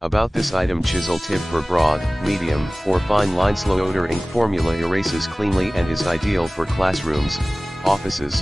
About this item chisel tip for broad, medium, or fine line slow odor ink formula erases cleanly and is ideal for classrooms, offices,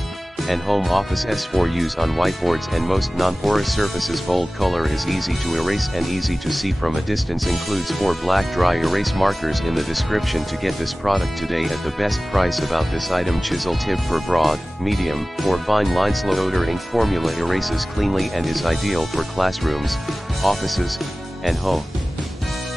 and home office. S4 use on whiteboards and most non-porous surfaces. Bold color is easy to erase and easy to see from a distance. Includes 4 black dry erase markers in the description to get this product today at the best price. About this item chisel tip for broad, medium, or fine line slow odor ink formula erases cleanly and is ideal for classrooms, offices, and home.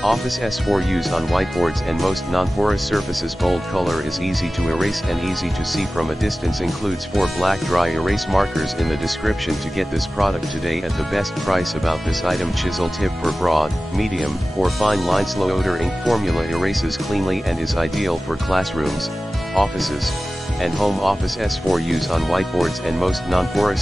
Office S4 use on whiteboards and most non-porous surfaces. Bold color is easy to erase and easy to see from a distance. Includes 4 black dry erase markers in the description to get this product today at the best price. About this item chisel tip for broad, medium, or fine lines. Low odor ink formula erases cleanly and is ideal for classrooms, offices, and home office S4 use on whiteboards and most non-porous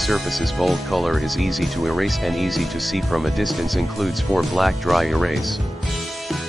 surfaces bold color is easy to erase and easy to see from a distance includes 4 black dry erase.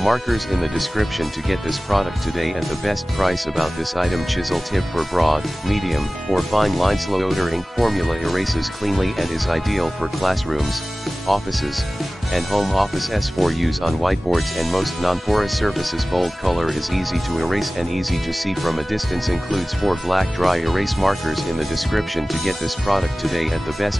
Markers in the description to get this product today at the best price about this item. Chisel tip for broad, medium, or fine line slow odor ink formula erases cleanly and is ideal for classrooms, offices, and home office. S4 use on whiteboards and most non-porous surfaces. Bold color is easy to erase and easy to see from a distance. Includes 4 black dry erase markers in the description to get this product today at the best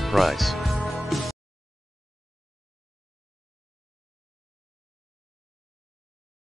price.